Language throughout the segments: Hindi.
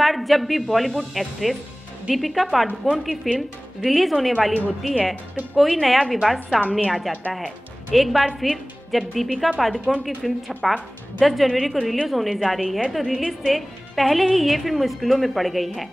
बार जब भी बॉलीवुड एक्ट्रेस दीपिका पादुकोण की फ़िल्म रिलीज़ होने वाली होती है तो कोई नया विवाद सामने आ जाता है। एक बार फिर जब दीपिका पादुकोण की फ़िल्म छपाक 10 जनवरी को रिलीज़ होने जा रही है तो रिलीज़ से पहले ही ये फ़िल्म मुश्किलों में पड़ गई है।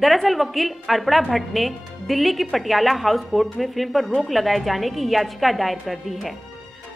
दरअसल वकील अर्पणा भट्ट ने दिल्ली की पटियाला हाउस कोर्ट में फ़िल्म पर रोक लगाए जाने की याचिका दायर कर दी है।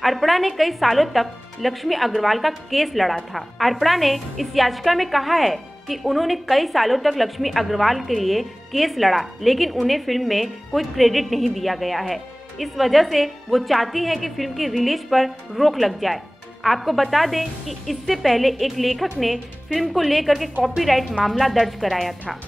अर्पणा ने कई सालों तक लक्ष्मी अग्रवाल का केस लड़ा था। अर्पणा ने इस याचिका में कहा है कि उन्होंने कई सालों तक लक्ष्मी अग्रवाल के लिए केस लड़ा, लेकिन उन्हें फ़िल्म में कोई क्रेडिट नहीं दिया गया है। इस वजह से वो चाहती हैं कि फ़िल्म की रिलीज़ पर रोक लग जाए। आपको बता दें कि इससे पहले एक लेखक ने फ़िल्म को लेकर के कॉपीराइट मामला दर्ज कराया था।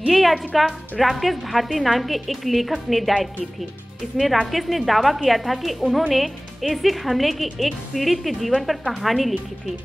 ये याचिका राकेश भारती नाम के एक लेखक ने दायर की थी। इसमें राकेश ने दावा किया था कि उन्होंने एसिड हमले की एक पीड़ित के जीवन पर कहानी लिखी थी।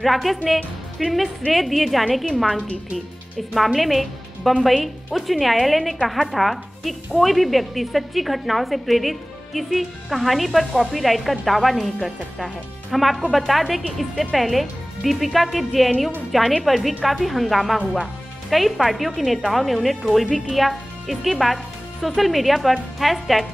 राकेश ने फ़िल्म में श्रेय दिए जाने की मांग की थी। इस मामले में बम्बई उच्च न्यायालय ने कहा था कि कोई भी व्यक्ति सच्ची घटनाओं से प्रेरित किसी कहानी पर कॉपीराइट का दावा नहीं कर सकता है। हम आपको बता दें कि इससे पहले दीपिका के जेएनयू जाने पर भी काफ़ी हंगामा हुआ। कई पार्टियों के नेताओं ने उन्हें ट्रोल भी किया। इसके बाद सोशल मीडिया पर हैश टैग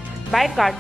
बायकाट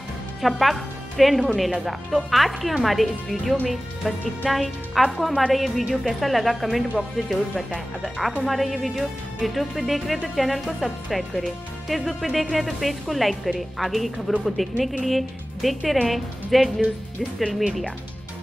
ट्रेंड होने लगा। तो आज के हमारे इस वीडियो में बस इतना ही। आपको हमारा ये वीडियो कैसा लगा कमेंट बॉक्स में ज़रूर बताएँ। अगर आप हमारा ये वीडियो यूट्यूब पे देख रहे हैं तो चैनल को सब्सक्राइब करें। फेसबुक पे देख रहे हैं तो पेज को लाइक करें। आगे की खबरों को देखने के लिए देखते रहें जेड न्यूज़ डिजिटल मीडिया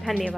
धन्यवाद।